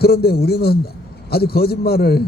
그런데 우리는 아주 거짓말을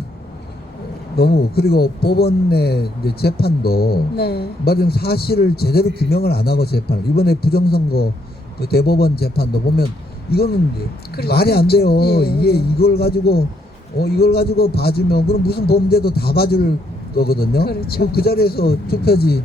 너무 그리고 법원의 이제 재판도 네. 말하자면 사실을 제대로 규명을 안 하고 재판을 이번에 부정선거 그 대법원 재판도 보면 이거는 그렇죠. 말이 안 돼요. 예. 이게 이걸 가지고 어 이걸 가지고 봐주면 그럼 무슨 범죄도 다 봐줄 거거든요. 그렇죠. 그, 그 자리에서 투표지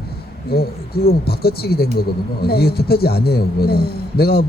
어 그거 바꿔치기 된 거거든요. 네. 이게 투표지 아니에요. 그거는 네. 내가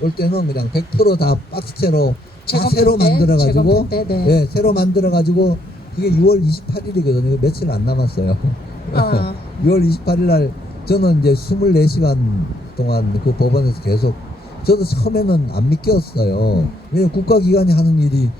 볼 때는 그냥 100%다 박스채로 다 제거할 새로 때, 만들어 가지고 네. 예, 새로 만들어 가지고 그게 6월 28일이거든요. 며칠 안 남았어요. 아, 6월 28일 날 저는 이제 24시간 동안 그 법원에서 계속 저도 처음에는 안 믿겼어요. 왜냐면 국가기관이 하는 일이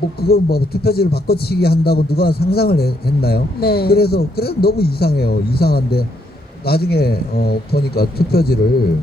뭐 그걸 뭐 투표지를 바꿔치기 한다고 누가 상상을 해- 했나요? 네. 그래서 그래서 너무 이상해요. 이상한데 나중에 어 보니까 투표지를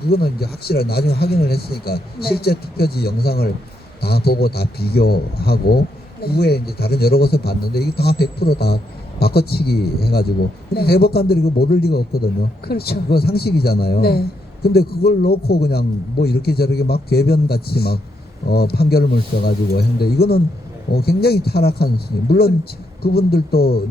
그거는 이제 확실하게 나중에 확인을 했으니까 네. 실제 투표지 영상을 다 보고 다 비교하고 네. 그 후에 이제 다른 여러 곳을 봤는데 이게 다 100%다 바꿔치기 해가지고 근데 네. 대법관들이 그거 모를 리가 없거든요. 그렇죠. 그건 상식이잖아요. 네. 근데 그걸 놓고 그냥 뭐 이렇게 저렇게 막 궤변 같이 막 어, 판결문을 써가지고 했는데 이거는 어, 굉장히 타락한 수준. 물론 그렇죠. 그분들도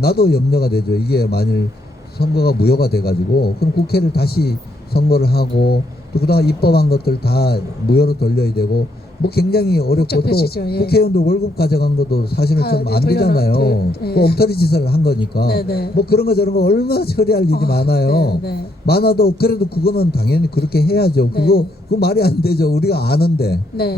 나도 염려가 되죠. 이게 만일 선거가 무효가 돼가지고 그럼 국회를 다시 선거를 하고 또 그다음 입법한 것들 다 무효로 돌려야 되고 뭐 굉장히 어렵고 또 예. 국회의원들 월급 가져간 것도 사실은 아, 좀 네, 안 되잖아요. 돌려놔- 네. 그 엉터리 짓을 한 거니까 네 네. 뭐 그런 거 저런 거 얼마나 처리할 일이 아, 많아요. 네, 네. 많아도 그래도 그거는 당연히 그렇게 해야죠. 그거 네. 그거 말이 안 되죠. 우리가 아는데 네.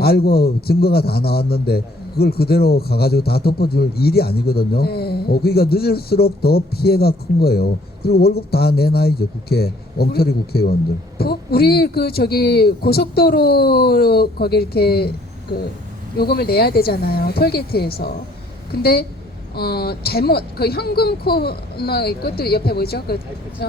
알고 증거가 다 나왔는데 그걸 그대로 가가지고 다 덮어줄 일이 아니거든요. 네. 어 그러니까 늦을수록 더 피해가 큰 거예요. 그리고 월급 다 내놔야죠. 국회 엉터리 국회의원들. 그, 우리 그 저기 고속도로 거기 이렇게 그 요금을 내야 되잖아요. 톨게이트에서. 근데 어 잘못 그 현금 코너 있것도 옆에 뭐죠? 그 어,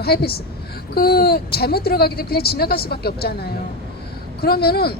하이패스. 그 잘못 들어가기도 그냥 지나갈 수밖에 없잖아요. 그러면은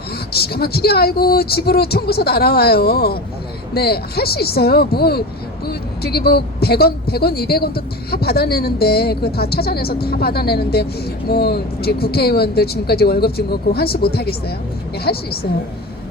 아, 기가 막히게 알고 집으로 청구서 날아와요. 네, 할 수 있어요. 뭐, 뭐, 저기 뭐, 100원, 100원, 200원도 다 받아내는데, 그거 다 찾아내서 다 받아내는데, 뭐, 이제 국회의원들 지금까지 월급 준 거 그거 환수 못 하겠어요? 네, 할 수 있어요.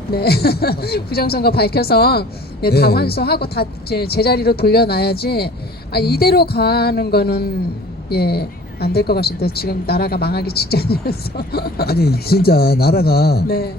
네. 부정선거 밝혀서 네, 다 네. 환수하고 다 제- 제자리로 돌려놔야지, 아, 이대로 가는 거는, 예, 안 될 것 같습니다. 지금 나라가 망하기 직전이라서. 아니 진짜 나라가 네,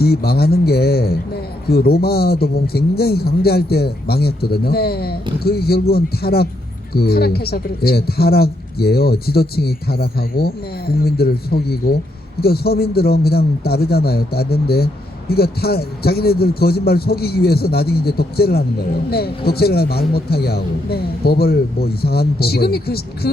이 망하는 게 그 네. 로마도 보면 굉장히 강대할 때 망했거든요. 네. 그게 결국은 타락 그 타락해서 그렇죠. 예, 타락이에요. 지도층이 타락하고 네. 국민들을 속이고 그러니까 서민들은 그냥 따르잖아요. 따르는데 그러니까 타, 자기네들 거짓말 속이기 위해서 나중에 이제 독재를 하는 거예요. 네. 독재를 하면 말 못하게 하고 네. 법을 뭐 이상한 법을 지금이 그, 그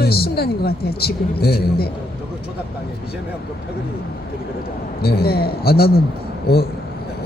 네. 순간인 것 같아요. 지금. 네. 네. 저거 조작당해 이재명 그 패거리 들이 그러잖아. 네. 네. 아 나는 어,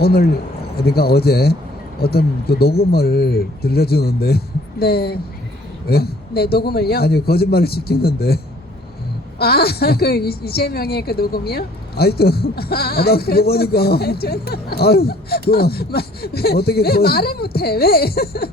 오늘 그러니까 어제 어떤 그 녹음을 들려주는데 네. 예? 네, 녹음을요? 아니 거짓말을 시키는데 아, 그 이- 이재명의 그 녹음이요? 하여튼 아, 나 그거 보니까 아유 그거 어떻게 왜그 말을 못해? 왜?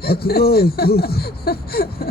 아 그거 그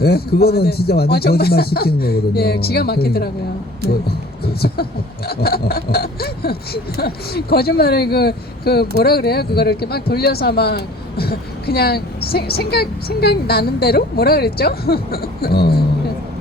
예? 그거는 아, 네. 진짜 완전 어, 정말. 거짓말 시키는 거거든요. 예, 기가 막히더라고요. 그, 네. 거짓말을 그, 그 뭐라 그래요? 그거를 이렇게 막 돌려서 막 그냥 생, 생각 생각 나는 대로 뭐라 그랬죠? 어.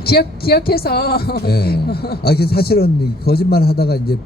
음, 기억 기억해서 예. 아, 그 사실은 이 거짓말 하다가 이제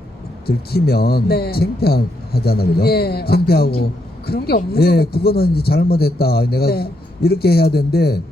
들키면 네. 창피하잖아, 그죠? 예. 아, 창피하고. 그런 게 없는 예, 것 같아요. 그거는 이제 잘못했다. 내가 네. 이렇게 해야 되는데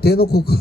대놓고 거-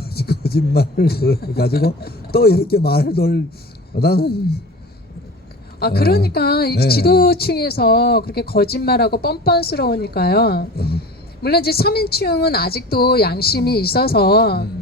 거짓말을 가지고 또 이렇게 말을 돌. 나는 아 그러니까 이 네. 지도층에서 그렇게 거짓말하고 뻔뻔스러우니까요. 어, 물론 이제 서민층은 아직도 양심이 있어서 음,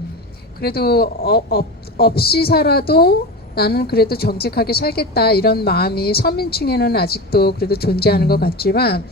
그래도 어, 없, 없이 살아도 나는 그래도 정직하게 살겠다 이런 마음이 서민층에는 아직도 그래도 존재하는 것 같지만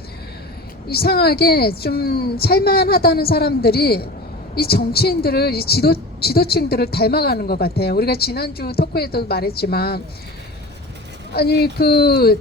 이상하게 좀 살만하다는 사람들이 이 정치인들을 이 지도 지도층들을 닮아가는 것 같아요. 우리가 지난주 토크에도 말했지만 아니 그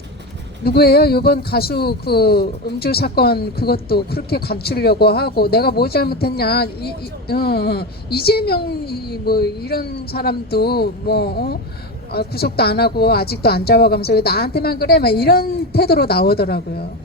누구예요? 이번 가수 그 음주 사건 그것도 그렇게 감추려고 하고 내가 뭐 잘못했냐? 이, 이, 어, 이재명이 뭐 이런 사람도 뭐 어? 아, 구속도 안 하고 아직도 안 잡아가면서 왜 나한테만 그래? 막 이런 태도로 나오더라고요.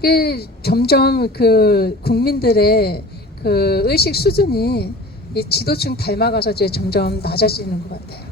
그 점점 그 국민들의 그 의식 수준이 이 지도층 닮아가서 이제 점점 낮아지는 것 같아요.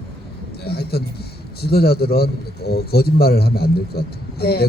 네, 하여튼 지도자들은 어, 거짓말을 하면 안 될 것 같아요. 안 네. 되고